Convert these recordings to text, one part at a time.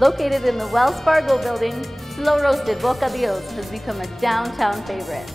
Located in the Wells Fargo building, slow roasted Bocadillos has become a downtown favorite.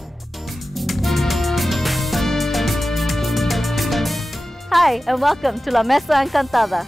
Hi, and welcome to La Mesa Encantada.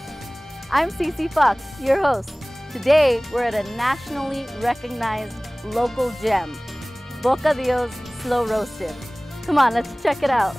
I'm Cece Fox, your host. Today, we're at a nationally recognized local gem, Bocadillos Slow Roasted. Come on, let's check it out.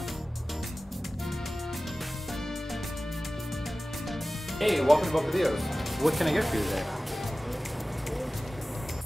Hey, welcome to Bocadillos. What can I get for you today?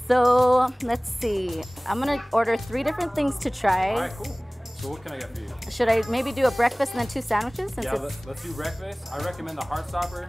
So let's see. I'm gonna order three different things to try. All right, cool. So what can I get for you? Should I maybe do a breakfast and then two sandwiches? Since yeah, it's- let's, do breakfast. I recommend the Heartstopper.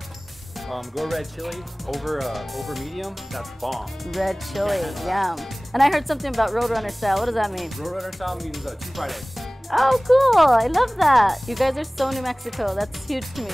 Um, go red chili over uh, over medium. That's bomb. red chili, yum. And I heard something about Roadrunner style. What does that mean? Roadrunner style means uh, two fried eggs. Oh, cool. I love that. You guys are so New Mexico. That's huge to me.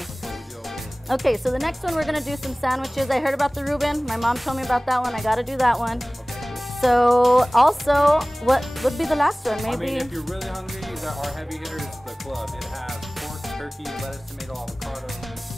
Okay, so the next one we're gonna do some sandwiches. I heard about the Reuben. My mom told me about that one. I gotta do that one. So also, what would be the last one? Maybe. I mean, if you're really hungry, our heavy hitters, is the club. It has pork, turkey, lettuce, tomato, avocado,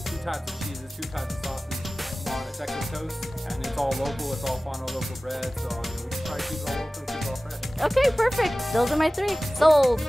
two types of cheeses, two types of sauces on a Texas toast, and it's all local. It's all Fano local bread. So I mean, we just try to keep it all local keep it all fresh. okay, perfect. Those are my three. Sold.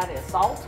That is salt.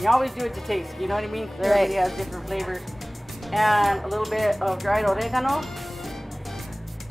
You always do it to taste, you know what I mean? mean? 'Cause Everybody has different flavors. And a little bit of dried oregano.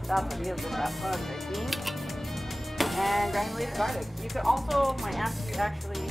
That's what gives it that punch, I think. And granulated garlic. You could also, my auntie actually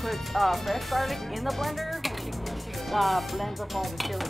puts uh, fresh garlic in the blender. She, she uh, blends up all the chili.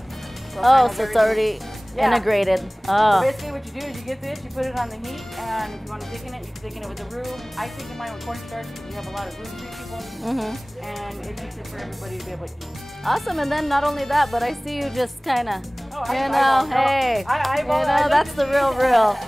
So Oh, so it's already Yeah. integrated. so Oh, basically what you do is you get this, you put it on the heat, and if you want to thicken it, you can thicken it with the roux. I thicken mine with cornstarch because you have a lot of gluten-free people, mm-hmm. and it makes it for everybody to be able to eat. Awesome. And then not only that, but I see you just kind of, Oh, you I- know, hey, I- I you know, I that's the real, real.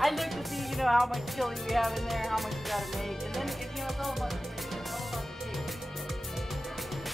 I look to see, you know, how much chili we have in there, how much we gotta make, and then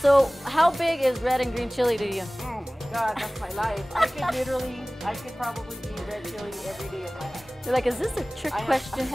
so, how big is red and green chili to you? Oh my God, that's my life. I could literally, I could probably eat red chili every day of my life. You're like, is this a trick I have- question?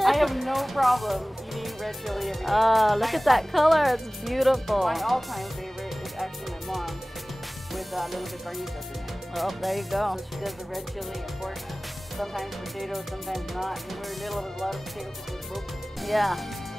I have no problem eating red chili every day. Oh, look My- at that color. It's beautiful. My all-time favorite is actually my mom with a little bit of carnitas in it. Oh, there you go. So she does the red chili, of course. Sometimes potatoes, sometimes not. When we were little, it was a lot of potatoes it. Yeah.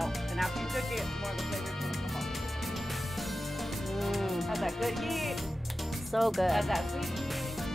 Cold, but check it out. And after you cook it, more of the flavors going to come up. Mm, Has that good heat, so good. has that sweet heat,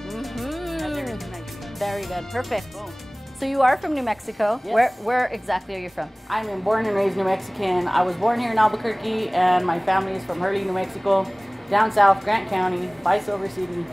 Mm-hmm. everything I need. Very good. Perfect. Boom. So you are from New Mexico. Yes. Where where exactly are you from? I'm born and raised New Mexican. I was born here in Albuquerque, and my family is from Hurley, New Mexico, down south, Grant County, by Silver City.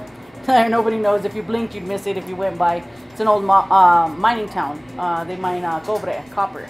Nobody knows. If you blinked, you'd miss it if you went by. It's an old uh, mining town. Uh, they mine uh, cobre, copper.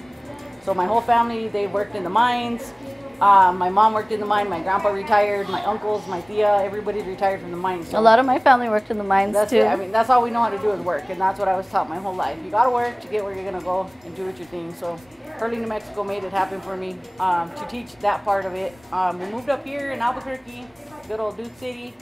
So my whole family, they worked in the mines. Uh, my mom worked in the mine. My grandpa retired. My uncles, my tia, everybody's retired from the mines. So A lot of my family worked in the mines that's too. it. I mean, that's all we know how to do is work, and that's what I was taught my whole life. You gotta work to get where you're gonna go and do what you think. So, Hurley, New Mexico made it happen for me um, to teach that part of it. Um, we moved up here in Albuquerque, good old Duke City.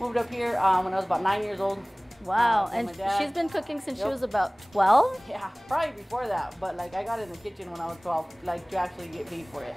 Moved up here um, when I was about nine years old. Wow. And she's been cooking since she was about 12. Yeah, probably before that, but like I got in the kitchen when I was 12, like to actually get paid for it.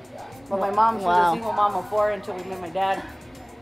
But my mom, she was a single mom of four until we met my dad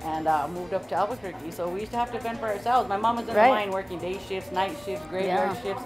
and uh, moved up to Albuquerque. So we used to have to fend for ourselves. My mom was in Right. the mine working day shifts, night shifts, graveyard Yeah. shifts.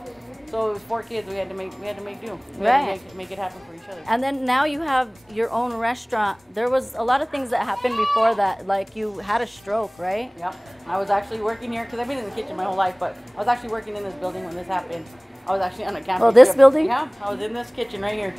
So it was four kids. We had to make we had to make do. We Right. had to make, make it happen for each other. And then now you have your own restaurant. There was a lot of things that happened before that, like you had a stroke, right? Yep. I was actually working here because I've been in the kitchen my whole life, but I was actually working in this building when this happened. I was actually on a camping Oh, this trip. building? Yeah, I was in this kitchen right here.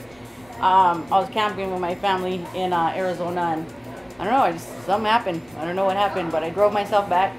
Um, I was camping with my family in uh, Arizona, and I don't know, I just something happened. I don't know what happened, but I drove myself back,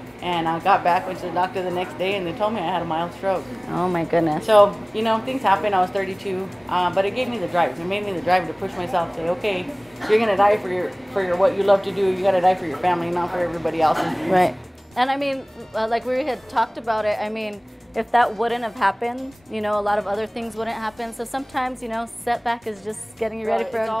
and I got back, went to the doctor the next day, and they told me I had a mild stroke. Oh my goodness. So, you know, things happen. I was 32, uh, but it gave me the drive. It made me the drive to push myself. Say, okay, you're gonna die for your for your what you love to do. You gotta die for your family, not for everybody dreams. Right. And I mean, uh, like we had talked about it, I mean, if that wouldn't have happened, you know, a lot of other things wouldn't happen. So sometimes, you know, setback is just getting you ready Well, for a all-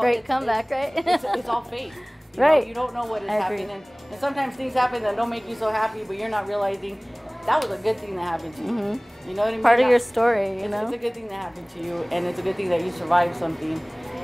great comeback, right? It's, it's all fate. You Right. Know, you don't know what is happening. And, sometimes things happen that don't make you so happy, but you're not realizing that was a good thing that happened to you. Mm-hmm. You know what I mean? Part of your story, you it's, know? it's a good thing that happened to you, and it's a good thing that you survived something.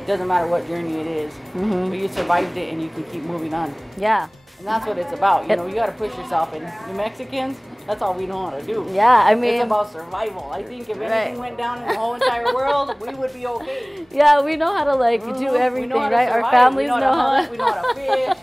Doesn't matter what journey it is, Mm-hmm. but you survived it and you can keep moving on. Yeah. And that's what it's about. You It- know, you got to push yourself. And New Mexicans, that's all we know how to do. Yeah, I mean, It's about survival. I think if Right. anything went down in the whole entire world, we would be okay. yeah, we know how to like Mhm. do everything, know how to right? Our families know, know how to. We know how to fish.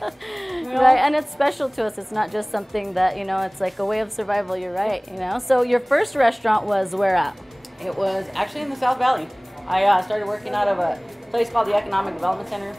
you know? Right, and it's special to us. It's not just something that, you know, it's like a way of survival. You're right, you know? So your first restaurant was where at? It was actually in the South Valley. I uh, started working out of a place called the Economic Development Center.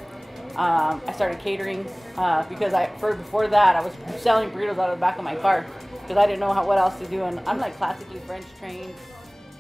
Um, I started catering uh, because I for before that I was selling burritos out of the back of my car because I didn't know how, what else to do and I'm like classically French trained.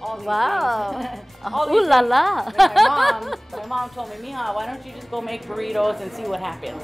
All these Wow. All Ooh la la. My mom, my mom told me, Mija, why don't you just go make burritos and see what happens?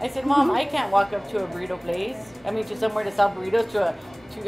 I said, Mom, I can't walk up to a burrito place. I mean, to somewhere to sell burritos to a.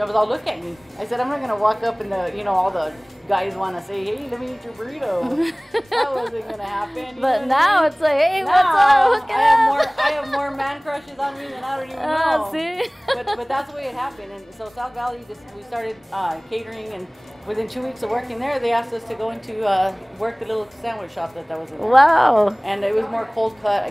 I was all look at me. I said, I'm not gonna walk up and the, you know, all the guys want to say, Hey, let me eat your burrito. that wasn't gonna happen. you But what I now mean? it's like, hey, what's up? I have more. I have more man crushes on me than I don't even Ah, know. see? but but that's the way it happened. And so South Valley, just we started uh, catering, and within two weeks of working there, they asked us to go into uh, work the little sandwich shop that that was in there. Wow. And it was more cold cut. I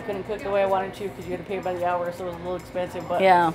couldn't cook the way I wanted to because you had to pay by the hour, so it was a little expensive. But Yeah.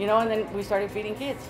You know, and then we started feeding kids.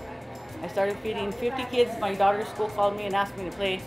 I started feeding 50 kids. My daughter's school called me and asked me to play,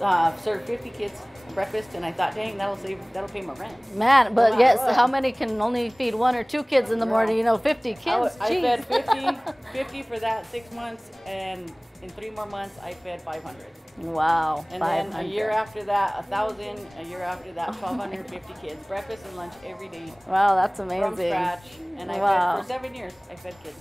uh, serve 50 kids breakfast, and I thought, dang, that'll save, that'll pay my rent. Man, but matter yes, how many can only feed one or two kids in the morning? You know, 50 kids. I Jeez. fed 50, 50 for that six months, and in three more months, I fed 500. Wow. And then a year after that, a thousand. A year after that, 1,250 kids. Breakfast and lunch every day Wow, that's amazing. from scratch. And I Wow. fed for seven years. I fed kids.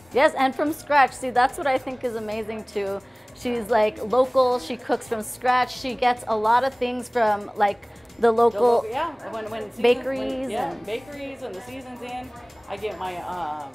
Yes, and from scratch. See, that's what I think is amazing too. She's like local. She cooks from scratch. She gets a lot of things from like the The local. local- yeah, when when season, bakeries when, yeah, and- bakeries when the season's in, I get my um,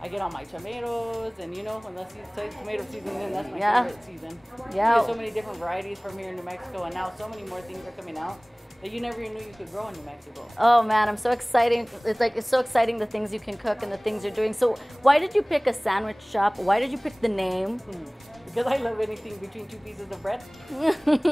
I get all my tomatoes, and you know when the se- tomato season's in, that's my Yeah. favorite season. Yeah. There's so many different varieties from here in New Mexico, and now so many more things are coming out that you never even knew you could grow in New Mexico. Oh man, I'm so exciting. It's like it's so exciting the things you can cook and the things you're doing. So, why did you pick a sandwich shop? Why did you pick the name? Hmm. Because I love anything between two pieces of bread.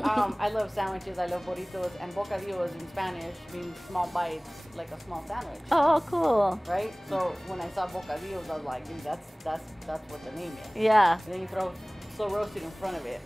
um, I love sandwiches. I love burritos, and bocadillos in Spanish means small bites, like a small sandwich. oh, cool. Right? So when I saw bocadillos, I was like, dude, that's that's that's what the name is. Yeah. And then you throw slow roasted in front of it.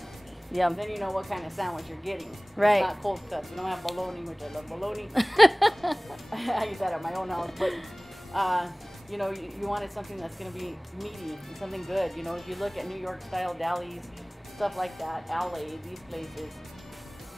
Yum. Then you know what kind of sandwich you're getting. Right. It's not cold cuts. We don't have bologna, which I love bologna. I use that at my own house. But, uh, you know, you, you wanted something that's going to be meaty and something good. You know, if you look at New York style delis, stuff like that, LA, these places,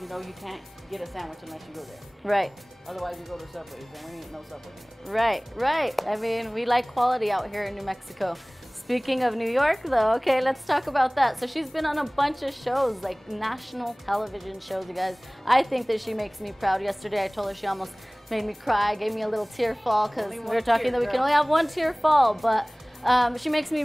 you know, you can't get a sandwich unless you go there. Right. Otherwise, you go to Subways, and we ain't no Subway. Right, right. I mean, we like quality out here in New Mexico. Speaking of New York, though, okay, let's talk about that. So she's been on a bunch of shows, like national television shows, you guys. I think that she makes me proud. Yesterday, I told her she almost made me cry, gave me a little tear fall because we were talking tear, that we can only have one tear fall, but. Um, she makes me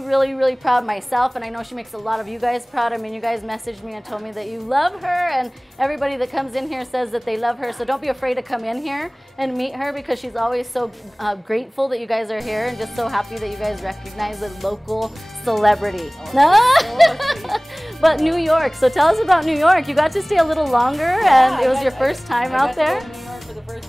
really, really proud myself, and I know she makes a lot of you guys proud. I mean, you guys messaged me and told me that you love her, and everybody that comes in here says that they love her. So don't be afraid to come in here and meet her because she's always so uh, grateful that you guys are here and just so happy that you guys recognize a local celebrity. No? Oh, but New York. So tell us about New York. You got to stay a little longer, Yeah, and it was got- your first time I out there. To go to New York for the first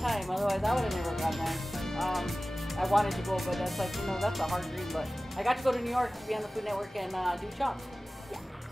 time. Otherwise, I would have never gone there. Um, I wanted to go, but that's like you know that's a hard dream. But I got to go to New York to be on the Food Network and uh, do chops.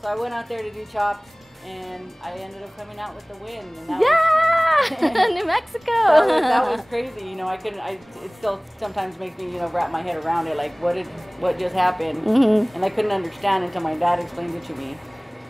So I went out there to do chops, and I ended up coming out with the win. And that was, Yeah, New Mexico. that was, that was crazy. You know, I couldn't. I it still sometimes makes me you know wrap my head around it. Like what did what just happened? Mm-hmm. And I couldn't understand until my dad explained it to me.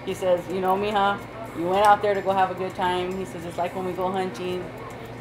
He says, you know, Mija, you went out there to go have a good time. He says it's like when we go hunting.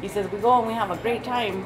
He says we go and we have a great time.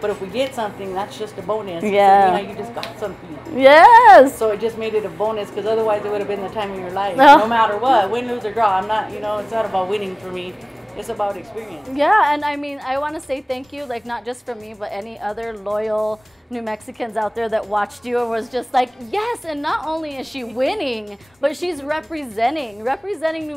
But if we get something, that's just a bonus. Yeah. "Mija, you just got something. yes. So it just made it a bonus because otherwise it would have been the time of your life. No. No matter what, win, lose, or draw. I'm not, you know, it's not about winning for me. It's about experience. Yeah, and I mean, I want to say thank you, like not just for me, but any other loyal New Mexicans out there that watched you and was just like, yes. And not only is she winning, but she's representing, representing New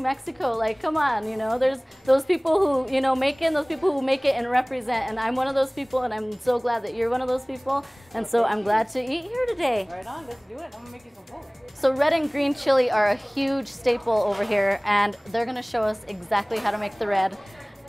Mexico. Like, come on, you know, there's those people who, you know, make it and those people who make it and represent. And I'm one of those people, and I'm so glad that you're one of those people. And so I'm glad to eat here today. Right on, let's do it. I'm gonna make you some food. So red and green chili are a huge staple over here, and they're gonna show us exactly how to make the red.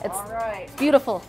It's right. beautiful.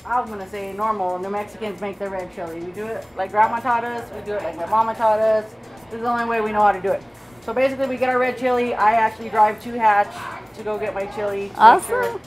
So this is, I was gonna say normal. New Mexicans make their red chili. We do it like grandma taught us. We do it like my mama taught us. This is the only way we know how to do it. So basically, we get our red chili. I actually drive to Hatch to go get my chili. Awesome. sure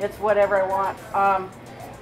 It's whatever I want. Um,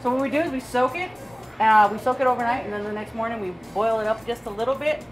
so what we do is we soak it. Uh, we soak it overnight, and then the next morning we boil it up just a little bit.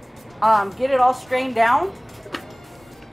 Um, get it all strained down.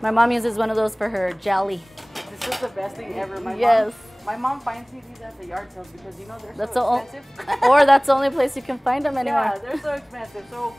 My mom uses one of those for her jelly. This is the best thing ever. My Yes. mom, my mom finds me these at the yard sales because you know they're That's so the expensive. or that's the only place you can find them Yeah, they're so expensive. So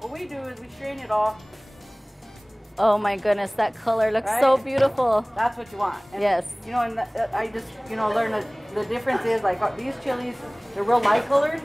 what we do is we strain it off. Oh my goodness, that color looks so beautiful. That's what you want. And, Yes. You know, and that- I just you know learned that the difference is like uh, these chilies, they're real light colored,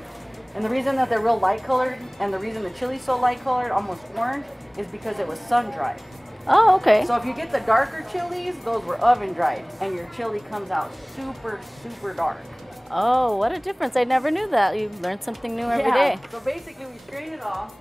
and the reason that they're real light colored and the reason the chili's so light colored, almost orange, is because it was sun dried. Oh, okay. So if you get the darker chilies, those were oven dried, and your chili comes out super super dark. Oh, what a difference. I never knew that. You learn something new every Yeah. day. So basically, we strain it off.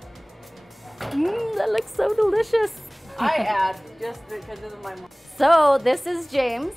Mmm, that looks so delicious. I add just because this is my mom. So this is James,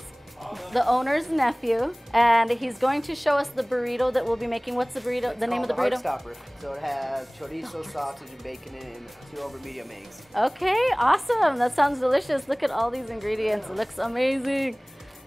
the owner's nephew, and he's going to show us the burrito that we'll be making. What's the burrito? The name of the burrito? Heartstopper. So it has chorizo, sausage, and bacon in it, and two over medium eggs. Okay, awesome. That sounds delicious. Look at all these ingredients. It looks amazing.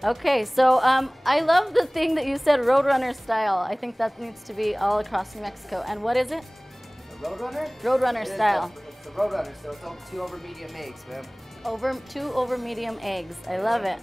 Okay, so um, I love the thing that you said, Roadrunner style. I think that needs to be all across New Mexico. And what is it? A Roadrunner? Roadrunner It is style. a- It's a Roadrunner, so it's two over medium eggs, man. Over two over medium eggs. I love it.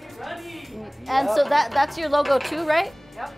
And so that that's your logo too, right? Yep.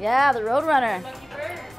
Yeah, the Roadrunner.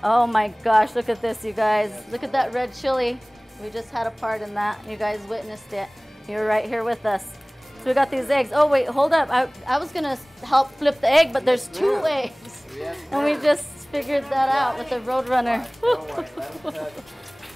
Oh my gosh, look at this, you guys. Look at that red chili. We just had a part in that. You guys witnessed it. You're right here with us. So we got these eggs. Oh wait, hold up. I, I was gonna help flip the egg, but there's two eggs. Yes, And we just figured that out with the Roadrunner. Don't worry, let 'em cook.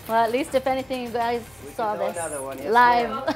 well, at least if anything, you guys We saw this another one, yes, live.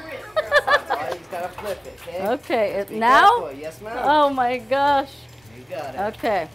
That's all, you just gotta flip it, okay? okay, it, now? careful. Yes, ma'am. Oh my gosh. You got it. Okay.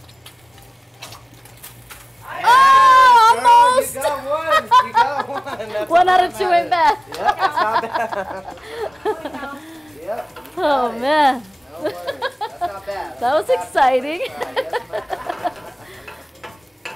Hey, Oh, girl, almost. You got one. You got one. That's One out of two ain't bad. Yep, that's not bad. yep. Oh man. No worries. That's not bad. That was That's exciting. Yes.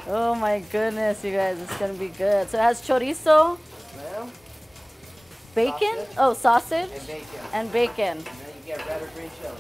Oh my goodness, you guys, it's gonna be good. So it has chorizo, bacon, Sausage. oh sausage, and bacon. and bacon. And then you get red or green chili.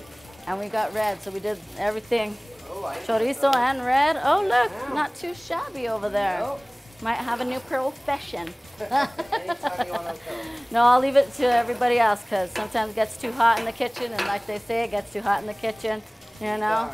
And we got red, so we did everything. Oh, I Chorizo and red. Oh look, not too shabby over there. Nope. Might have a new profession. Anytime you want to come. No, I'll leave it to everybody else because sometimes it gets too hot in the kitchen, and like they say, it gets too hot in the kitchen. You know.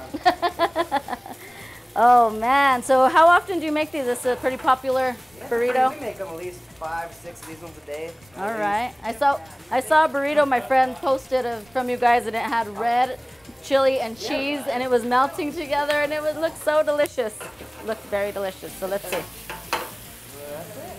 oh man! So how often do you make these? It's a pretty popular burrito. We make them at least five, six of these ones a day. All right. I saw I saw a burrito my friend posted of, from you guys and it had red chili and cheese and it was melting together and it would look so delicious. Looked very delicious. So let's see.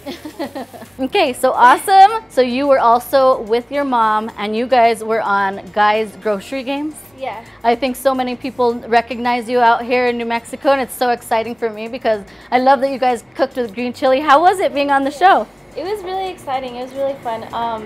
okay, so awesome. So you were also with your mom and you guys were on Guys Grocery Games. Yeah. I think so many people recognize you out here in New Mexico and it's so exciting for me because I love that you guys cooked with green chili. How was it being on the show? It was really exciting. It was really fun. Um,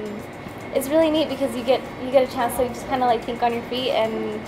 it's really neat because you get you get a chance to just kind of like think on your feet and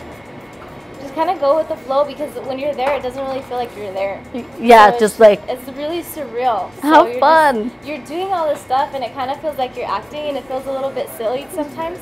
just kind of go with the flow because when you're there, it doesn't really feel like you're there. Yeah, So just like it's really surreal. So How you're just- fun. you're doing all this stuff and it kind of feels like you're acting and it feels a little bit silly sometimes.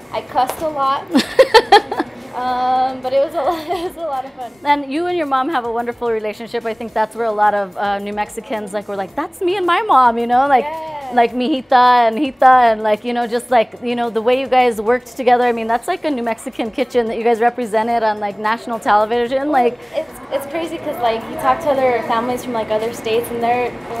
I cussed a lot, um, but it was a lot, it was a lot of fun. And you and your mom have a wonderful relationship. I think that's where a lot of uh, New Mexicans like were like, "That's me and my mom," you know, like Yeah. like mijita and hita, and like you know, just like you know the way you guys worked together. I mean, that's like a New Mexican kitchen that you guys represented on like national television. Like, It's it's crazy because like you talk to other families from like other states and they're, they're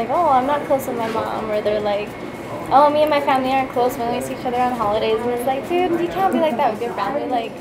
like, oh, I'm not close with my mom, or they're like, oh, me and my family aren't close when we see each other on holidays, and it's like, dude, you can't be like that with your family. Like,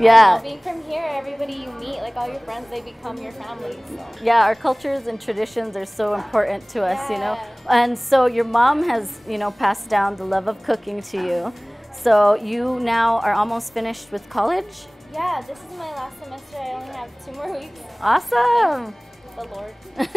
Yeah. You know, being from here, everybody you meet, like all your friends, they become your family. So. Yeah, our cultures and traditions are so important to us, you know. And so your mom has, you know, passed down the love of cooking to you. So you now are almost finished with college. Yeah, this is my last semester. I only have two more weeks. Awesome. The Lord.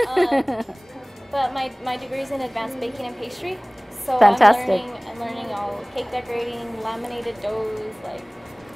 Um, but my, my degree is in advanced baking and pastry. So Fantastic. I'm learning, I'm learning all cake decorating, laminated doughs, like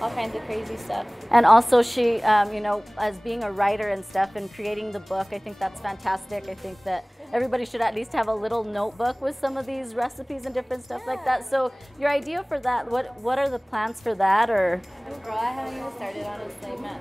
all kinds of crazy stuff. And also, she, um, you know, as being a writer and stuff and creating the book, I think that's fantastic. I think that everybody should at least have a little notebook with some of these recipes and different stuff like that. So, your idea for that, what what are the plans for that, or? Oh, girl, I haven't even started, honestly, man.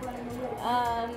Um,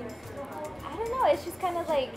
I don't know. It's just kind of like,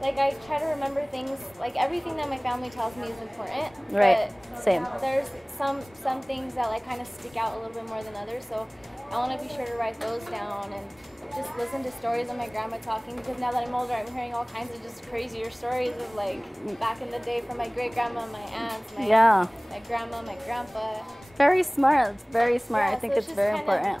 like I try to remember things. Like everything that my family tells me is important. Right. But Same. There's some some things that like kind of stick out a little bit more than others. So I want to be sure to write those down and just listen to stories of my grandma talking because now that I'm older, I'm hearing all kinds of just crazier stories of like mm. back in the day from my great grandma, my aunts, my Yeah. my grandma, my grandpa. Very smart. Very smart. I think so it's just very important.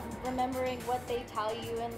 Remembering what they tell you and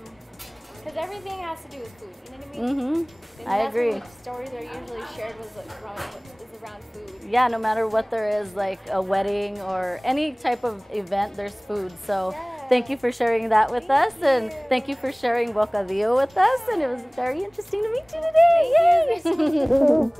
because everything has to do with food. You know what I mean? Mm hmm And I agree. Stories are usually shared was like around is around food. Yeah, no matter what there is, like a wedding or any type of event, there's food. So Yeah. thank you for sharing that with us, and thank you for sharing bocadillo with us. And it was very interesting to meet you today. Yay!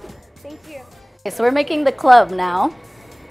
Thank you. okay, so we're making the club now.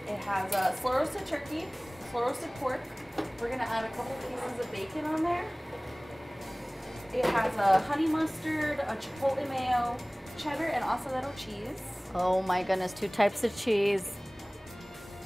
It has a slow roasted turkey, slow roasted pork. We're gonna add a couple pieces of bacon on there. It has a honey mustard, a chipotle mayo, cheddar, and asadero cheese. Oh my goodness, two types of cheese.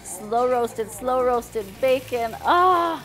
Slow roasted, slow roasted bacon. Ah,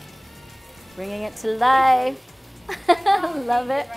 bringing it to life. Love it.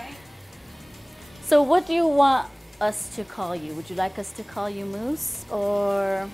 So, what do you want us to call you? Would you like us to call you Moose or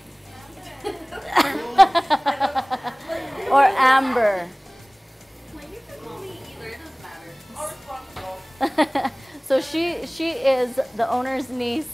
or Amber? so she she is the owner's niece,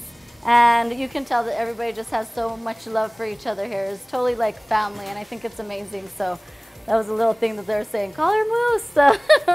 and you can tell that everybody just has so much love for each other here. It's totally like family, and I think it's amazing. So that was a little thing that they were saying. Call her Moose. So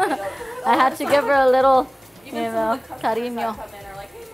I had to give her a little, you know, of the customers cariño. come in are like, hey,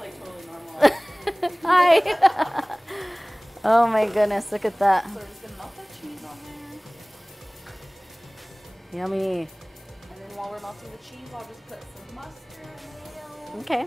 like totally normal. Hi. oh my goodness, look at that. So we're just gonna melt that cheese on there. Yummy. And then while we're melting the cheese, I'll just put some mustard, mayo. Okay.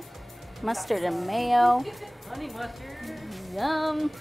Mustard and mayo. Honey mustard. Yum.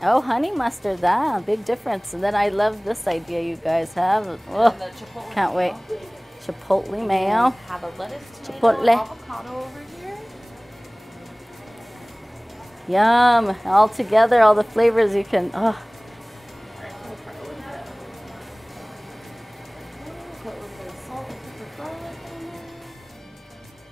Oh, honey mustard, that big difference. And then I love this idea you guys have. And Oh, the chipotle can't wait. Chipotle mayo. Have a lettuce, tomato, Chipotle. avocado over here. Yum. All together, all the flavors you can. Oh,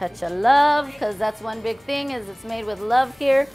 touch of love, because that's one big thing is it's made with love here.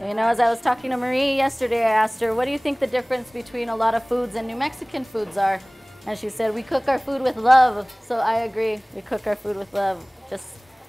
You know, as I was talking to Marie yesterday, I asked her, what do you think the difference between a lot of foods and New Mexican foods are? And she said, we cook our food with love. So I agree. We cook our food with love. Just,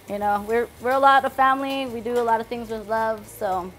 you know, we're, we're a lot of family. We do a lot of things with love. So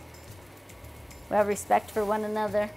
we have respect for one another.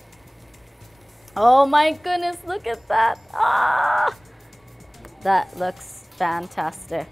Oh my goodness, look at that. Ah! That looks fantastic.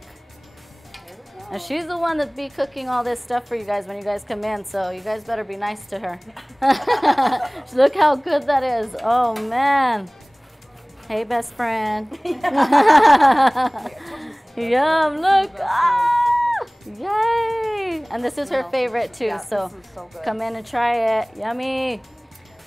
And she's the one that be cooking all this stuff for you guys when you guys come in, so you guys better be nice to her. Look how good that is. Oh man. Hey best friend. Yum, look. Ah! Yay! And this is her favorite too, Yeah, so so come in and try it. Yummy.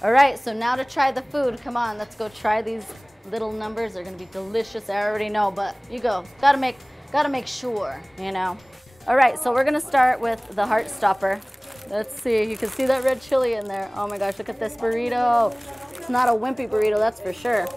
All right, so now to try the food. Come on, let's go try these little numbers. They're gonna be delicious. I already know, but you go. Gotta make, gotta make sure, you know. All right, so we're gonna start with the heart stopper. Let's see. You can see that red chili in there. Oh my gosh, look at this burrito. It's not a wimpy burrito, that's for sure.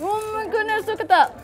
Oh my goodness, look at that.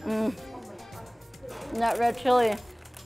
Mm. That red chili.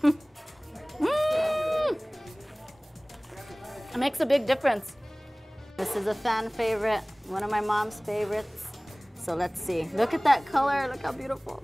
Mm. It makes a big difference. This is a fan favorite, one of my mom's favorites. So let's see. Look at that color. Look how beautiful.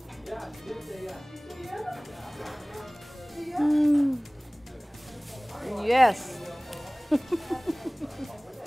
Mm. Yes.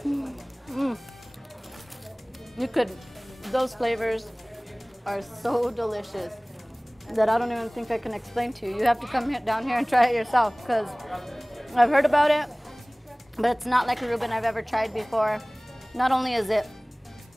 Mm. You could those flavors are so delicious that I don't even think I can explain to you. You have to come here, down here and try it yourself because I've heard about it, but it's not like a Reuben I've ever tried before. Not only is it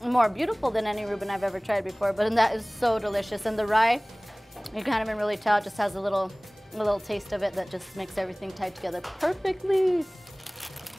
more beautiful than any Reuben I've ever tried before, but that is so delicious. And the rye, you can't even really tell, just has a little, a little taste of it that just makes everything tied together perfectly.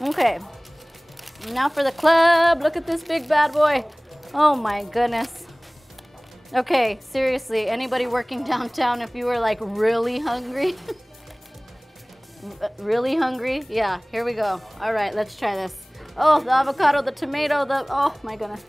Okay, now for the club. Look at this big bad boy. Oh my goodness. Okay, seriously, anybody working downtown, if you were like really hungry, really hungry, yeah, here we go. All right, let's try this. Oh, the avocado, the tomato, the, oh my goodness.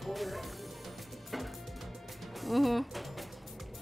Mm-hmm.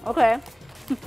Okay.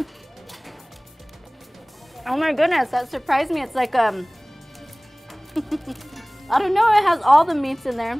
oh my goodness, that surprised me. It's like, um, I don't know, it has all the meats in there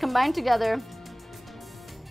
combined together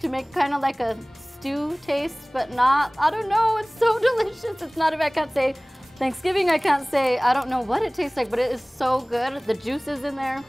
to make kind of like a stew taste, but not, I don't know, it's so delicious. It's not I can't say Thanksgiving, I can't say, I don't know what it tastes like, but it is so good. The juice is in there.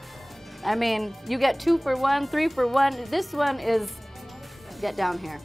I mean, you get two for one, three for one. This one is, get down here.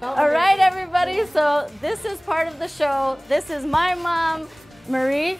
All right, everybody, so this is part of the show. This is my mom, Marie.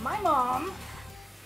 My mom,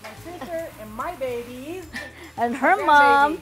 my sister, and my babies. And her mom.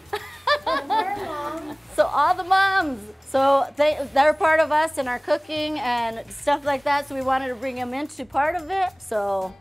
and her mom. So all the moms. So they, they're part of us in our cooking and stuff like that. So we wanted to bring them into part of it. So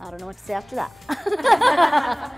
I don't know what to say after that.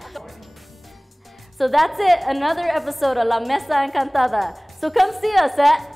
so that's it, another episode of La Mesa Encantada. So come see us at